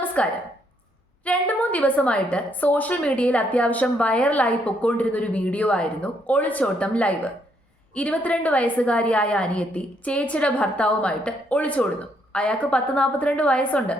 നമസ്കാരം. രണ്ടു മൂന്ന് ദിവസമായിട്ട് സോഷ്യൽ മീഡിയയിൽ അത്യാവശ്യം വൈറലായി പൊക്കോണ്ടിരുന്ന ഒരു വീഡിയോ ആയിരുന്നു ഒളിച്ചോട്ടം ലൈവ് ഇരുപത്തിരണ്ട് വയസ്സുകാരിയായ അനിയത്തി ചേച്ചിയുടെ ഭർത്താവുമായിട്ട് ഒളിച്ചോടുന്നു. അയാൾക്ക് പത്ത് നാൽപ്പത്തിരണ്ട് വയസ്സുണ്ട്.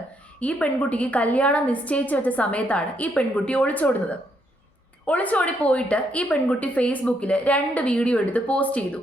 ഈ പെൺകുട്ടിക്ക് കല്യാണം നിശ്ചയിച്ചു വെച്ച സമയത്താണ് ഈ പെൺകുട്ടി ഒളിച്ചോടുന്നത്. ഒളിച്ചോടി പോയിട്ട് ഈ പെൺകുട്ടി ഫേസ്ബുക്കിൽ രണ്ട് വീഡിയോ എടുത്ത് പോസ്റ്റ് ചെയ്തു.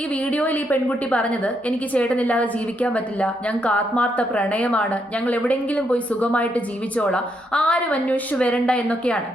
ഈ വീഡിയോയിൽ ഈ പെൺകുട്ടി പറഞ്ഞത് എനിക്ക് ചേട്ടനില്ലാതെ ജീവിക്കാൻ പറ്റില്ല. ഞങ്ങൾക്ക് ആത്മാർത്ഥ പ്രണയമാണ്. ഞങ്ങൾ എവിടെയെങ്കിലും പോയി സുഖമായിട്ട് ജീവിച്ചോളാം. ആരും അന്വേഷിച്ചു വരണ്ട എന്നൊക്കെയാണ്.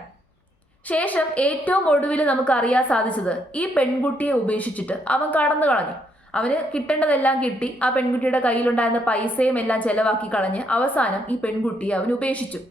ശേഷം ഏറ്റവും ഒടുവിൽ നമുക്ക് അറിയാൻ സാധിച്ചത് ഈ പെൺകുട്ടിയെ ഉപേക്ഷിച്ചിട്ട് അവൻ കടന്നു കളഞ്ഞു. അവന് കിട്ടേണ്ടതെല്ലാം കിട്ടി. ആ പെൺകുട്ടിയുടെ കയ്യിലുണ്ടായിരുന്ന പൈസയും എല്ലാം ചെലവാക്കി കളഞ്ഞ് അവസാനം ഈ പെൺകുട്ടിയെ അവൻ ഉപേക്ഷിച്ചു.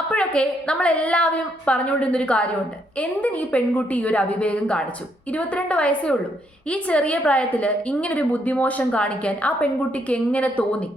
അപ്പോഴൊക്കെ നമ്മൾ എല്ലാവരും പറഞ്ഞുകൊണ്ടിരുന്നൊരു കാര്യമുണ്ട്. എന്തിന് ഈ പെൺകുട്ടി ഈ ഒരു അവിവേകം കാണിച്ചു? ഇരുപത്തിരണ്ട് വയസ്സേ ഉള്ളൂ. ഈ ചെറിയ പ്രായത്തിൽ ഇങ്ങനൊരു ബുദ്ധിമോശം കാണിക്കാൻ ആ പെൺകുട്ടിക്ക് എങ്ങനെ തോന്നി?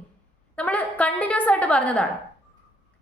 നമ്മൾ കണ്ടിന്യൂസ് ആയിട്ട് പറഞ്ഞതാണ്.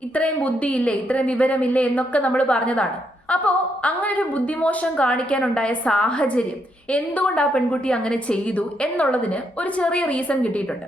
ഇത്രയും ബുദ്ധിയില്ലേ ഇത്രയും വിവരമില്ലേ എന്നൊക്കെ നമ്മൾ പറഞ്ഞതാണ്. അപ്പോൾ അങ്ങനെ ഒരു ബുദ്ധിമോശം കാണിക്കാനുണ്ടായ സാഹചര്യം എന്തുകൊണ്ട് ആ പെൺകുട്ടി അങ്ങനെ ചെയ്തു എന്നുള്ളതിന് ഒരു ചെറിയ റീസൺ കിട്ടിയിട്ടുണ്ട്.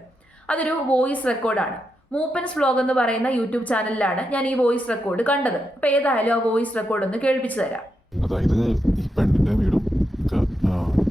അതൊരു വോയിസ് റെക്കോർഡാണ് മൂപ്പൻസ് വ്ലോഗ് എന്ന് പറയുന്ന യൂട്യൂബ് ചാനലിലാണ് ഞാൻ ഈ വോയിസ് റെക്കോർഡ് കണ്ടത്. അപ്പോൾ ഏതായാലും ആ വോയിസ് റെക്കോർഡ് ഒന്ന് കേൾപ്പിച്ചു തരാം. അതായത് ഈ പെണ്ണിന്റെ വീടും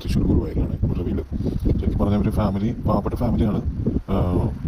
തൃശ്ശൂർ ഗുരുവായൂരാണ് ഇവരുടെ വീട് ശരിക്കും പറഞ്ഞാൽ ഒരു ഫാമിലി പാവപ്പെട്ട ഫാമിലിയാണ്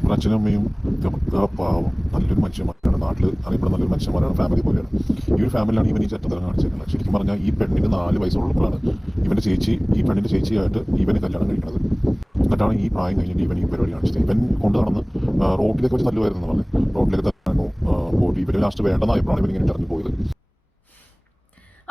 ഒരു അച്ഛനും അമ്മയും പാവം നല്ലൊരു മനുഷ്യന്മാരാണ്. നാട്ടിൽ അറിയപ്പെടുന്ന നല്ലൊരു മനുഷ്യന്മാരാണ് ഫാമിലി പോലെയാണ്. ഈ ഒരു ഫാമിലിയാണ് ഇവൻ ഈ ചട്ടത്തരം കാണിച്ചിരിക്കുന്നത് ശരിക്കും പറഞ്ഞാൽ ഈ പെണ്ണിന് നാല് വയസ്സുള്ളപ്പോഴാണ് ഇവന്റെ ചേച്ചി ഈ പെണ്ണിന്റെ ചേച്ചിയായിട്ട് ഇവനെ കല്യാണം കഴിക്കുന്നത് എന്നിട്ടാണ് ഈ പ്രായം കഴിഞ്ഞിട്ട് ഇവൻ ഈ പരിപാടി കാണിച്ചത്. ഇവൻ കൊണ്ട് നടന്ന് റോട്ടിലേക്ക് വെച്ച് തല്ലുമായിരുന്നു പറഞ്ഞു. റോട്ടിലേക്ക് തന്നു പോയിട്ട് ഇവർ ലാസ്റ്റ് വേണ്ടെന്നായപ്പോഴാണ് ഇവൻ ഇങ്ങനെ ഇറങ്ങി പോയത്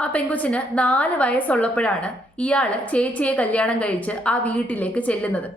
ആ പെങ്കൊച്ചിന് നാല് വയസ്സുള്ളപ്പോഴാണ് ഇയാൾ ചേച്ചിയെ കല്യാണം കഴിച്ച് ആ വീട്ടിലേക്ക് ചെല്ലുന്നത്.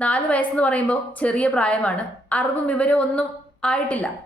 നാല് വയസ്സെന്ന് പറയുമ്പോൾ ചെറിയ പ്രായമാണ്. അറിവും വിവരവും ഒന്നും ആയിട്ടില്ല.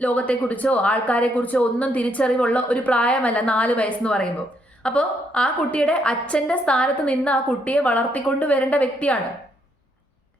ലോകത്തെക്കുറിച്ചോ ആൾക്കാരെക്കുറിച്ചോ ഒന്നും തിരിച്ചറിവുള്ള ഒരു പ്രായമല്ല നാല് വയസ്സെന്ന് പറയുമ്പോൾ അപ്പോൾ ആ കുട്ടിയുടെ അച്ഛന്റെ സ്ഥാനത്ത് നിന്ന് ആ കുട്ടിയെ വളർത്തിക്കൊണ്ട് വരേണ്ട വ്യക്തിയാണ്.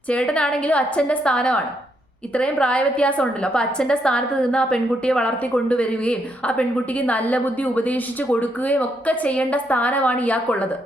ചേട്ടനാണെങ്കിലും അച്ഛന്റെ സ്ഥാനമാണ്. ഇത്രയും പ്രായവ്യത്യാസം ഉണ്ടല്ലോ അപ്പൊ അച്ഛന്റെ സ്ഥാനത്ത് നിന്ന് ആ പെൺകുട്ടിയെ വളർത്തി കൊണ്ടുവരികയും ആ പെൺകുട്ടിക്ക് നല്ല ബുദ്ധി ഉപദേശിച്ചു കൊടുക്കുകയും ഒക്കെ ചെയ്യേണ്ട സ്ഥാനമാണ് ഇയാൾക്കുള്ളത്.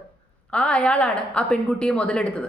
ആ അയാളാണ് ആ പെൺകുട്ടിയെ മുതലെടുത്തത്.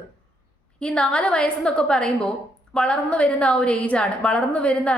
ഈ നാല് വയസ്സെന്നൊക്കെ പറയുമ്പോൾ വളർന്നു വരുന്ന ആ ഒരു ഏജാണ് വളർന്നു വരുന്ന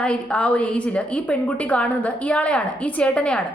ആ ഒരു ഏജിൽ ഈ പെൺകുട്ടി കാണുന്നത് ഇയാളെയാണ് ഈ ചേട്ടനെയാണ്.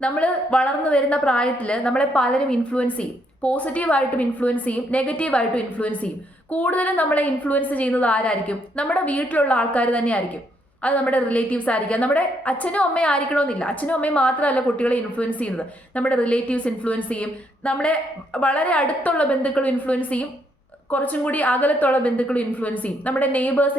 നമ്മൾ വളർന്നു വരുന്ന പ്രായത്തിൽ നമ്മളെ പലരും ഇൻഫ്ലുവൻസ് ചെയ്യും. പോസിറ്റീവായിട്ടും ഇൻഫ്ലുവൻസ് ചെയ്യും നെഗറ്റീവായിട്ടും ഇൻഫ്ലുവൻസ് ചെയ്യും. കൂടുതലും നമ്മളെ ഇൻഫ്ലുവൻസ് ചെയ്യുന്നത് ആരായിരിക്കും? നമ്മുടെ വീട്ടിലുള്ള ആൾക്കാർ തന്നെയായിരിക്കും. അത് നമ്മുടെ റിലേറ്റീവ്സ് ആയിരിക്കാം. നമ്മുടെ അച്ഛനും അമ്മയും ആയിരിക്കണമെന്നില്ല. അച്ഛനും അമ്മയും മാത്രമല്ല കുട്ടികളെ ഇൻഫ്ലുവൻസ് ചെയ്യുന്നത്. നമ്മുടെ റിലേറ്റീവ്സ് ഇൻഫ്ലുവൻസ് ചെയ്യും. നമ്മളെ വളരെ അടുത്തുള്ള ബന്ധുക്കളും ഇൻഫ്ലുവൻസ് ചെയ്യും. കുറച്ചും കൂടി അകലത്തുള്ള ബന്ധുക്കളും ഇൻഫ്ലുവൻസ് ചെയ്യും. നമ്മുടെ നെയ്ബേഴ്സ്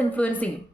ഇൻഫ്ലുവൻസ് ചെയ്യും.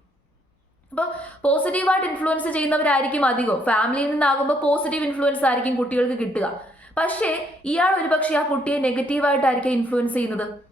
അപ്പോൾ പോസിറ്റീവായിട്ട് ഇൻഫ്ലുവൻസ് ചെയ്യുന്നവരായിരിക്കും അധികം. ഫാമിലിയിൽ നിന്നാകുമ്പോൾ പോസിറ്റീവ് ഇൻഫ്ലുവൻസ് ആയിരിക്കും കുട്ടികൾക്ക് കിട്ടുക. പക്ഷേ ഇയാൾ ഒരുപക്ഷെ ആ കുട്ടിയെ നെഗറ്റീവായിട്ടായിരിക്കും ഇൻഫ്ലുവൻസ് ചെയ്യുന്നത്.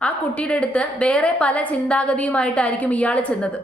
ആ കുട്ടിയുടെ അടുത്ത് വേറെ പല ചിന്താഗതിയുമായിട്ടായിരിക്കും ഇയാൾ ചെന്നത്.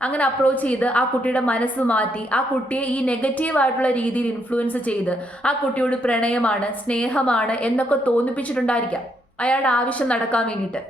അങ്ങനെ അപ്രോച്ച് ചെയ്ത് ആ കുട്ടിയുടെ മനസ്സ് മാറ്റി ആ കുട്ടിയെ ഈ നെഗറ്റീവ് ആയിട്ടുള്ള രീതിയിൽ ഇൻഫ്ലുവൻസ് ചെയ്ത് ആ കുട്ടിയോട് പ്രണയമാണ് സ്നേഹമാണ് എന്നൊക്കെ തോന്നിപ്പിച്ചിട്ടുണ്ടായിരിക്കാം. അയാളുടെ ആവശ്യം നടക്കാൻ വേണ്ടിയിട്ട്.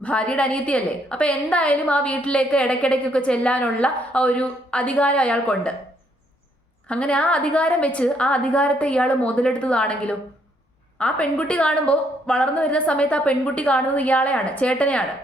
ഭാര്യയുടെ അനിയത്തിയല്ലേ? അപ്പൊ എന്തായാലും ആ വീട്ടിലേക്ക് ഇടയ്ക്കിടയ്ക്കൊക്കെ ചെല്ലാനുള്ള ആ ഒരു അധികാരം അയാൾക്കുണ്ട്. അങ്ങനെ ആ അധികാരം വെച്ച് ആ അധികാരത്തെ ഇയാൾ മുതലെടുത്തതാണെങ്കിലോ ആ പെൺകുട്ടി കാണുമ്പോൾ വളർന്നു വരുന്ന സമയത്ത് ആ പെൺകുട്ടി കാണുന്നത് ഇയാളെയാണ് ചേട്ടനെയാണ്.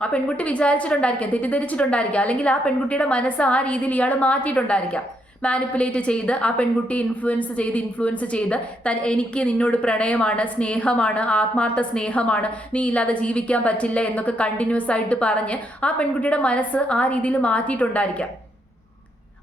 ആ പെൺകുട്ടി വിചാരിച്ചിട്ടുണ്ടായിരിക്കാം തെറ്റിദ്ധരിച്ചിട്ടുണ്ടായിരിക്കാം. അല്ലെങ്കിൽ ആ പെൺകുട്ടിയുടെ മനസ്സ് ആ രീതിയിൽ ഇയാൾ മാറ്റിയിട്ടുണ്ടായിരിക്കാം. മാനിപ്പുലേറ്റ് ചെയ്ത് ആ പെൺകുട്ടി ഇൻഫ്ലുവൻസ് ചെയ്ത് ഇൻഫ്ലുവൻസ് ചെയ്ത് തൻ എനിക്ക് നിന്നോട് പ്രണയമാണ് സ്നേഹമാണ് ആത്മാർത്ഥ സ്നേഹമാണ് നീ ഇല്ലാതെ ജീവിക്കാൻ പറ്റില്ല എന്നൊക്കെ കണ്ടിന്യൂസ് ആയിട്ട് പറഞ്ഞ് ആ പെൺകുട്ടിയുടെ മനസ്സ് ആ രീതിയിൽ മാറ്റിയിട്ടുണ്ടായിരിക്കാം.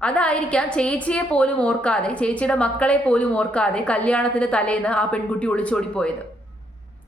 അതായിരിക്കാം ചേച്ചിയെ പോലും ഓർക്കാതെ ചേച്ചിയുടെ മക്കളെ പോലും ഓർക്കാതെ കല്യാണത്തിന്റെ തലേന്ന് ആ പെൺകുട്ടി ഒളിച്ചോടിപ്പോയത്.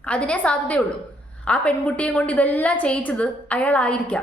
അതിനെ സാധ്യതയുള്ളൂ. ആ പെൺകുട്ടിയെ കൊണ്ട് ഇതെല്ലാം ചെയ്യിച്ചത് അയാളായിരിക്കാം.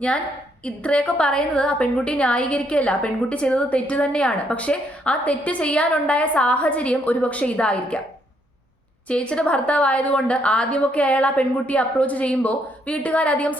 ഞാൻ ഇത്രയൊക്കെ പറയുന്നത് ആ പെൺകുട്ടി ന്യായീകരിക്കുകയല്ല. ആ പെൺകുട്ടി ചെയ്തത് തെറ്റ് തന്നെയാണ്. പക്ഷേ ആ തെറ്റ് ചെയ്യാനുണ്ടായ സാഹചര്യം ഒരുപക്ഷെ ഇതായിരിക്കാം. ചേച്ചിയുടെ ഭർത്താവായതുകൊണ്ട് ആദ്യമൊക്കെ അയാൾ ആ പെൺകുട്ടിയെ അപ്രോച്ച് ചെയ്യുമ്പോൾ വീട്ടുകാരധികം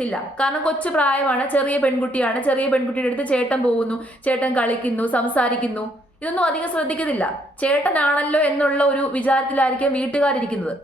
ശ്രദ്ധിച്ചിട്ടുണ്ടായിരിക്കത്തില്ല കാരണം കൊച്ചു പ്രായമാണ് ചെറിയ പെൺകുട്ടിയാണ്. ചെറിയ പെൺകുട്ടിയുടെ അടുത്ത് ചേട്ടൻ പോകുന്നു ചേട്ടൻ കളിക്കുന്നു സംസാരിക്കുന്നു. ഇതൊന്നും അധികം ശ്രദ്ധിക്കുന്നില്ല ചേട്ടനാണല്ലോ എന്നുള്ള ഒരു വിചാരത്തിലായിരിക്കും വീട്ടുകാരിരിക്കുന്നത്.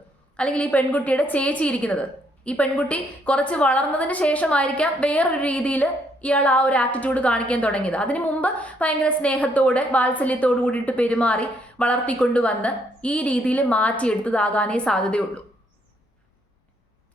അല്ലെങ്കിൽ ഈ പെൺകുട്ടിയുടെ ചേച്ചി ഇരിക്കുന്നത്. ഈ പെൺകുട്ടി കുറച്ച് വളർന്നതിന് ശേഷമായിരിക്കാം വേറൊരു രീതിയിൽ ഇയാൾ ആ ഒരു ആറ്റിറ്റ്യൂഡ് കാണിക്കാൻ തുടങ്ങിയത്. അതിനു മുമ്പ് ഭയങ്കര സ്നേഹത്തോടെ വാത്സല്യത്തോടു കൂടിയിട്ട് പെരുമാറി വളർത്തിക്കൊണ്ടുവന്ന് ഈ രീതിയിൽ മാറ്റിയെടുത്തതാകാനേ സാധ്യതയുള്ളൂ.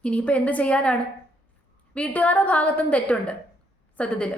ഇനിയിപ്പോൾ എന്ത് ചെയ്യാനാണ്? വീട്ടുകാരുടെ ഭാഗത്തും തെറ്റുണ്ട്. സത്യത്തിൽ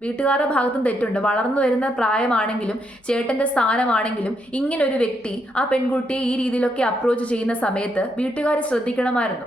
വീട്ടുകാരുടെ ഭാഗത്തും തെറ്റുണ്ട്. വളർന്നു വരുന്ന പ്രായമാണെങ്കിലും ചേട്ടന്റെ സ്ഥാനമാണെങ്കിലും ഇങ്ങനെ ഒരു വ്യക്തി ആ പെൺകുട്ടിയെ ഈ രീതിയിലൊക്കെ അപ്രോച്ച് ചെയ്യുന്ന സമയത്ത് വീട്ടുകാർ ശ്രദ്ധിക്കണമായിരുന്നു.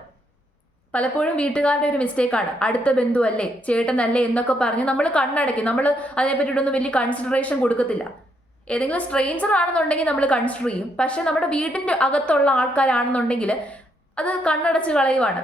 പലപ്പോഴും വീട്ടുകാരുടെ ഒരു മിസ്റ്റേക്കാണ് അടുത്ത ബന്ധുവല്ലേ ചേട്ടനല്ലേ എന്നൊക്കെ പറഞ്ഞ് നമ്മൾ കണ്ണടക്കി നമ്മൾ അതിനെപ്പറ്റിയിട്ടൊന്നും വലിയ കൺസിഡറേഷൻ കൊടുക്കത്തില്ല. ഏതെങ്കിലും സ്ട്രേഞ്ചർ ആണെന്നുണ്ടെങ്കിൽ നമ്മൾ കൺസിഡർ ചെയ്യും. പക്ഷെ നമ്മുടെ വീടിന്റെ അകത്തുള്ള ആൾക്കാരാണെന്നുണ്ടെങ്കിൽ അത് കണ്ണടച്ച് കളയുവാണ്.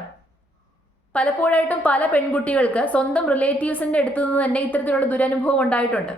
പലപ്പോഴായിട്ടും പല പെൺകുട്ടികൾക്ക് സ്വന്തം റിലേറ്റീവ്സിന്റെ അടുത്തു നിന്ന് തന്നെ ഇത്തരത്തിലുള്ള ദുരനുഭവം ഉണ്ടായിട്ടുണ്ട്.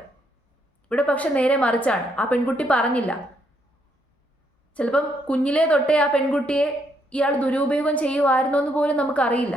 ഇവിടെ പക്ഷെ നേരെ മറിച്ചാണ്. ആ പെൺകുട്ടി പറഞ്ഞില്ല. ചിലപ്പം കുഞ്ഞിലേ തൊട്ടേ ആ പെൺകുട്ടിയെ ഇയാൾ ദുരുപയോഗം ചെയ്യുമായിരുന്നു എന്ന് പോലും നമുക്കറിയില്ല.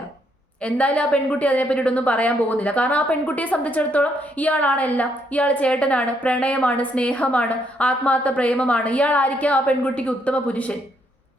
എന്തായാലും ആ പെൺകുട്ടി അതിനെപ്പറ്റിയിട്ടൊന്നും പറയാൻ പോകുന്നില്ല. കാരണം ആ പെൺകുട്ടിയെ സംബന്ധിച്ചിടത്തോളം ഇയാളാണ് എല്ലാം. ഇയാൾ ചേട്ടനാണ് പ്രണയമാണ് സ്നേഹമാണ് ആത്മാർത്ഥ പ്രേമമാണ്. ഇയാളായിരിക്കാം ആ പെൺകുട്ടിക്ക് ഉത്തമ പുരുഷൻ.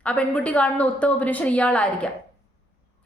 ആ പെൺകുട്ടി കാണുന്ന ഉത്തമ പുരുഷൻ ഇയാളായിരിക്കാം.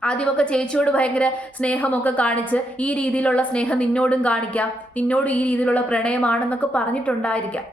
ആദ്യമൊക്കെ ചേച്ചിയോട് ഭയങ്കര സ്നേഹമൊക്കെ കാണിച്ച് ഈ രീതിയിലുള്ള സ്നേഹം നിന്നോടും കാണിക്കാം നിന്നോടും ഈ രീതിയിലുള്ള പ്രണയമാണെന്നൊക്കെ പറഞ്ഞിട്ടുണ്ടായിരിക്കാം.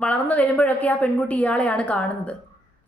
വളർന്നു വരുമ്പോഴൊക്കെ ആ പെൺകുട്ടി ഇയാളെയാണ് കാണുന്നത്.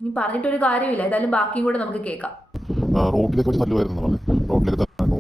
ഇനി പറഞ്ഞിട്ടൊരു കാര്യമില്ല ഏതായാലും ബാക്കിയും കൂടെ നമുക്ക് കേൾക്കാം. റോഡിലേക്ക് വെച്ച് തല്ലുമായിരുന്നു പറഞ്ഞു റോഡിലേക്ക് തന്നു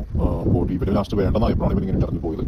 പോയി ഇവർ ലാസ്റ്റ് വേണ്ടെന്നായപ്പോഴാണ് അഭിപ്രായം ഇങ്ങനെ ഇറങ്ങി പോയത്.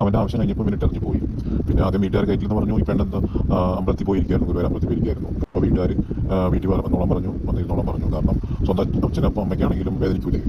അവന്റെ ആവശ്യം കഴിഞ്ഞപ്പോൾ ഇവൻ ഇറങ്ങി പോയി. പിന്നെ ആദ്യം വീട്ടുകാർ കയറ്റിൽ നിന്ന് പറഞ്ഞു ഈ പെണ്ണെന്ത് അമ്പലത്തിൽ പോയിരിക്കായിരുന്നു ഗുരുവായൂർ അമ്പലത്തിൽ പോയിരിക്കായിരുന്നു അപ്പോൾ വീട്ടുകാർ വീട്ടിൽ വന്നോളം പറഞ്ഞു. വന്നിരുന്നോളം പറഞ്ഞു. കാരണം സ്വന്തം അച്ഛനപ്പം അമ്മയ്ക്കാണെങ്കിലും വേദനിക്കൂലേ.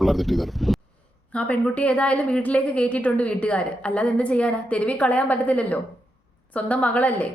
പിള്ളേർ തെറ്റ് ആ പെൺകുട്ടി ഏതായാലും വീട്ടിലേക്ക് കയറ്റിയിട്ടുണ്ട് വീട്ടുകാർ അല്ലാതെ എന്ത് ചെയ്യാനാ? തെരുവിൽ കളയാൻ പറ്റത്തില്ലല്ലോ. സ്വന്തം മകളല്ലേ.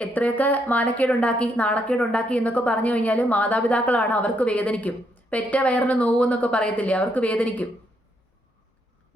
എത്രയൊക്കെ മാനക്കേടുണ്ടാക്കി നാണക്കേടുണ്ടാക്കി എന്നൊക്കെ പറഞ്ഞു കഴിഞ്ഞാൽ മാതാപിതാക്കളാണ് അവർക്ക് വേദനിക്കും. പെറ്റ വയറിന് നോവെന്നൊക്കെ പറയത്തില്ലേ? അവർക്ക് വേദനിക്കും.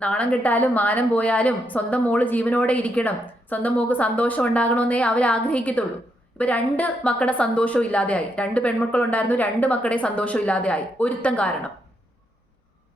നാണം കിട്ടാലും മാനം പോയാലും സ്വന്തം മോൾ ജീവനോടെ ഇരിക്കണം. സ്വന്തം മോക്ക് സന്തോഷം ഉണ്ടാകണമെന്നേ അവർ ആഗ്രഹിക്കത്തുള്ളൂ. ഇപ്പൊ രണ്ട് മക്കളുടെ സന്തോഷവും ഇല്ലാതെയായി. രണ്ട് പെൺമക്കൾ ഉണ്ടായിരുന്നു രണ്ട് മക്കളുടെ സന്തോഷം ഇല്ലാതെയായി. ഒരുത്തം കാരണം.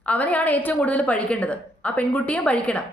അവനെയാണ് ഏറ്റവും കൂടുതൽ പഴിക്കേണ്ടത് ആ പെൺകുട്ടിയും പഴിക്കണം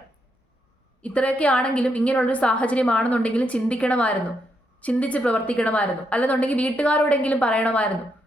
ഇത്രയൊക്കെ ആണെങ്കിലും ഇങ്ങനെയുള്ളൊരു സാഹചര്യമാണെന്നുണ്ടെങ്കിലും ചിന്തിക്കണമായിരുന്നു. ചിന്തിച്ച് പ്രവർത്തിക്കണമായിരുന്നു. അല്ലെന്നുണ്ടെങ്കിൽ വീട്ടുകാരോടെങ്കിലും പറയണമായിരുന്നു.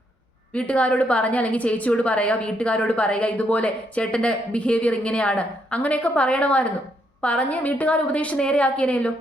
വീട്ടുകാരോട് പറഞ്ഞ അല്ലെങ്കിൽ ചേച്ചിയോട് പറയുക വീട്ടുകാരോട് പറയുക ഇതുപോലെ ചേട്ടന്റെ ബിഹേവിയർ ഇങ്ങനെയാണ്. അങ്ങനെയൊക്കെ പറയണമായിരുന്നു. പറഞ്ഞ് വീട്ടുകാർ ഉപദേശിച്ച് നേരെയാക്കിയനല്ലോ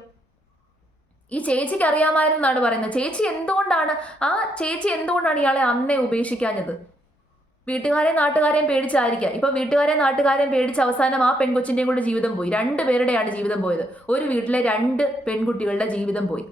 ഈ ചേച്ചിക്ക് അറിയാമായിരുന്നാണ് പറയുന്നത്. ചേച്ചി എന്തുകൊണ്ടാണ് ആ ചേച്ചി എന്തുകൊണ്ടാണ് ഇയാളെ അന്നേ ഉപേക്ഷിക്കാഞ്ഞത്? വീട്ടുകാരെയും നാട്ടുകാരെയും പേടിച്ചായിരിക്കാം. ഇപ്പൊ വീട്ടുകാരെയും നാട്ടുകാരെയും പേടിച്ച് അവസാനം ആ പെൺകൊച്ചിന്റെയും കൂടെ ജീവിതം പോയി. രണ്ട് പേരുടെയാണ് ജീവിതം പോയത്. ഒരു വീട്ടിലെ രണ്ട് പെൺകുട്ടികളുടെ ജീവിതം പോയി.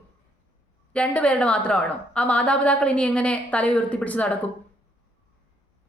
രണ്ടുപേരുടെ മാത്രമാണോ? ആ മാതാപിതാക്കൾ ഇനി എങ്ങനെ തല ഉയർത്തിപ്പിടിച്ച് നടക്കും?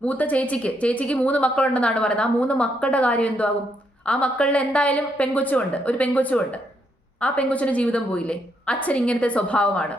മൂത്ത ചേച്ചിക്ക് ചേച്ചിക്ക് മൂന്ന് മക്കളുണ്ടെന്നാണ് പറയുന്നത്. ആ മൂന്ന് മക്കളുടെ കാര്യം എന്താകും ആ മക്കളിൽ എന്തായാലും പെൺകൊച്ചുമുണ്ട് ഒരു പെൺകൊച്ചുമുണ്ട്. ആ പെങ്കൊച്ചിന് ജീവിതം പോയില്ലേ? അച്ഛൻ ഇങ്ങനത്തെ സ്വഭാവമാണ്.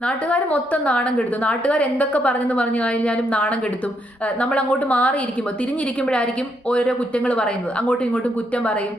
നാട്ടുകാർ മൊത്തം നാണം കെടുത്തും. നാട്ടുകാർ എന്തൊക്കെ പറഞ്ഞെന്ന് പറഞ്ഞു കഴിഞ്ഞാലും നാണം കെടുത്തും. നമ്മൾ അങ്ങോട്ട് മാറിയിരിക്കുമ്പോൾ തിരിഞ്ഞിരിക്കുമ്പോഴായിരിക്കും ഓരോ കുറ്റങ്ങൾ പറയുന്നത്. അങ്ങോട്ടും ഇങ്ങോട്ടും കുറ്റം പറയും.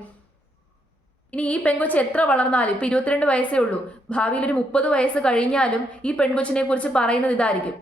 ഇനി ഈ പെൺകൊച്ച് എത്ര വളർന്നാലും ഇപ്പൊ ഇരുപത്തിരണ്ട് വയസ്സേ ഉള്ളൂ. ഭാവിയിൽ ഒരു മുപ്പത് വയസ്സ് കഴിഞ്ഞാലും ഈ പെൺകൊച്ചിനെ കുറിച്ച് പറയുന്നത് ഇതായിരിക്കും.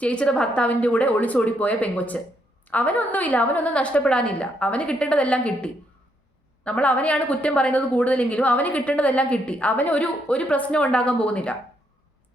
ചേച്ചിയുടെ ഭർത്താവിന്റെ കൂടെ ഒളിച്ചോടിപ്പോയ പെൺകൊച്ച്. അവനൊന്നുമില്ല അവനൊന്നും നഷ്ടപ്പെടാനില്ല. അവന് കിട്ടേണ്ടതെല്ലാം കിട്ടി. നമ്മൾ അവനെയാണ് കുറ്റം പറയുന്നത് കൂടുതലെങ്കിലും അവന് കിട്ടേണ്ടതെല്ലാം കിട്ടി. അവന് ഒരു ഒരു പ്രശ്നം ഉണ്ടാകാൻ പോകുന്നില്ല.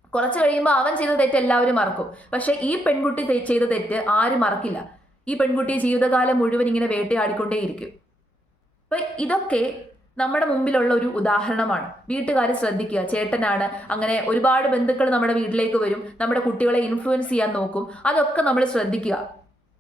കുറച്ച് കഴിയുമ്പോൾ അവൻ ചെയ്ത തെറ്റ് എല്ലാവരും മറക്കും. പക്ഷേ ഈ പെൺകുട്ടി ചെയ്ത തെറ്റ് ആരും മറക്കില്ല. ഈ പെൺകുട്ടി ജീവിതകാലം മുഴുവൻ ഇങ്ങനെ വേട്ടയാടിക്കൊണ്ടേയിരിക്കും. അപ്പൊ ഇതൊക്കെ നമ്മുടെ മുമ്പിലുള്ള ഒരു ഉദാഹരണമാണ്. വീട്ടുകാർ ശ്രദ്ധിക്കുക. ചേട്ടനാണ്. അങ്ങനെ ഒരുപാട് ബന്ധുക്കൾ നമ്മുടെ വീട്ടിലേക്ക് വരും. നമ്മുടെ കുട്ടികളെ ഇൻഫ്ലുവൻസ് ചെയ്യാൻ നോക്കും. അതൊക്കെ നമ്മൾ ശ്രദ്ധിക്കുക.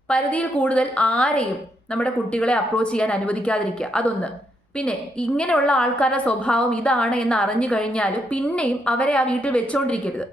പരിധിയിൽ കൂടുതൽ ആരെയും നമ്മുടെ കുട്ടികളെ അപ്രോച്ച് ചെയ്യാൻ അനുവദിക്കാതിരിക്കുക. അതൊന്ന്. പിന്നെ ഇങ്ങനെയുള്ള ആൾക്കാരുടെ സ്വഭാവം ഇതാണ് എന്ന് അറിഞ്ഞു കഴിഞ്ഞാൽ പിന്നെയും അവരെ ആ വീട്ടിൽ വെച്ചുകൊണ്ടിരിക്കരുത്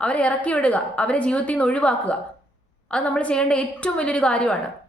അവരെ ഇറക്കി വിടുക. അവരെ ജീവിതത്തിൽ നിന്ന് ഒഴിവാക്കുക. അത് നമ്മൾ ചെയ്യേണ്ട ഏറ്റവും വലിയൊരു കാര്യമാണ്.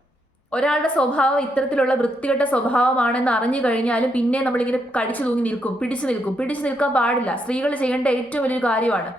ഒരാളുടെ സ്വഭാവം ഇത്തരത്തിലുള്ള വൃത്തികെട്ട സ്വഭാവമാണെന്ന് അറിഞ്ഞു കഴിഞ്ഞാലും പിന്നെ നമ്മളിങ്ങനെ കടിച്ചു തൂങ്ങി നിൽക്കും പിടിച്ചു നിൽക്കും. പിടിച്ചു നിൽക്കാൻ പാടില്ല. സ്ത്രീകൾ ചെയ്യേണ്ട ഏറ്റവും വലിയൊരു കാര്യമാണ്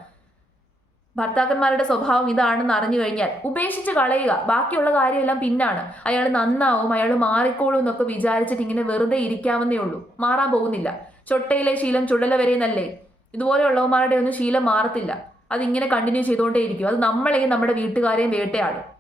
ഭർത്താക്കന്മാരുടെ സ്വഭാവം ഇതാണെന്ന് അറിഞ്ഞു കഴിഞ്ഞാൽ ഉപേക്ഷിച്ച് കളയുക. ബാക്കിയുള്ള കാര്യമെല്ലാം പിന്നാണ്. അയാൾ നന്നാവും അയാൾ മാറിക്കോളും എന്നൊക്കെ വിചാരിച്ചിട്ട് ഇങ്ങനെ വെറുതെ ഇരിക്കാമെന്നേ ഉള്ളൂ. മാറാൻ പോകുന്നില്ല. ചൊട്ടയിലെ ശീലം ചുടല വരെയെന്നല്ലേ ഇതുപോലെയുള്ളവന്മാരുടെ ഒന്നും ശീലം മാറത്തില്ല. അതിങ്ങനെ കണ്ടിന്യൂ ചെയ്തുകൊണ്ടേയിരിക്കും. അത് നമ്മളെയും നമ്മുടെ വീട്ടുകാരെയും വേട്ടയാടും.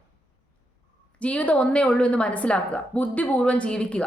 ജീവിതം ഒന്നേ ഉള്ളൂ എന്ന് മനസ്സിലാക്കുക. ബുദ്ധിപൂർവം ജീവിക്കുക.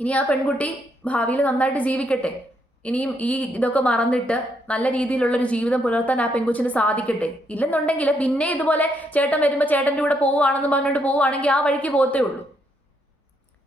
ഇനി ആ പെൺകുട്ടി ഭാവിയിൽ നന്നായിട്ട് ജീവിക്കട്ടെ. ഇനിയും ഈ ഇതൊക്കെ മറന്നിട്ട് നല്ല രീതിയിലുള്ളൊരു ജീവിതം പുലർത്താൻ ആ പെൺകുച്ചിന് സാധിക്കട്ടെ. ഇല്ലെന്നുണ്ടെങ്കിൽ പിന്നെ ഇതുപോലെ ചേട്ടൻ വരുമ്പോൾ ചേട്ടന്റെ കൂടെ പോവുകയാണെന്ന് പറഞ്ഞുകൊണ്ട് പോവുകയാണെങ്കിൽ ആ വഴിക്ക് പോത്തേ ഉള്ളൂ.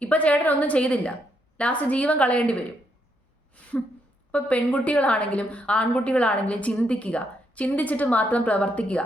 ഇപ്പം ചേട്ടൻ ഒന്നും ചെയ്തില്ല. ലാസ്റ്റ് ജീവൻ കളയേണ്ടി വരും. ഇപ്പം പെൺകുട്ടികളാണെങ്കിലും ആൺകുട്ടികളാണെങ്കിലും ചിന്തിക്കുക. ചിന്തിച്ചിട്ട് മാത്രം പ്രവർത്തിക്കുക.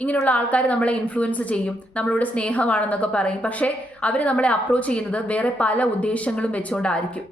ഇങ്ങനെയുള്ള ആൾക്കാർ നമ്മളെ ഇൻഫ്ലുവൻസ് ചെയ്യും നമ്മളോട് സ്നേഹമാണെന്നൊക്കെ പറയും. പക്ഷേ അവർ നമ്മളെ അപ്രോച്ച് ചെയ്യുന്നത് വേറെ പല ഉദ്ദേശങ്ങളും വെച്ചുകൊണ്ടായിരിക്കും.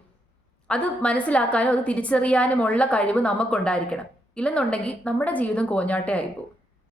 അത് മനസ്സിലാക്കാനും അത് തിരിച്ചറിയാനുമുള്ള കഴിവ് നമുക്കുണ്ടായിരിക്കണം. ഇല്ലെന്നുണ്ടെങ്കിൽ നമ്മുടെ ജീവിതം കോഞ്ഞാട്ടേ ആയിപ്പോവും.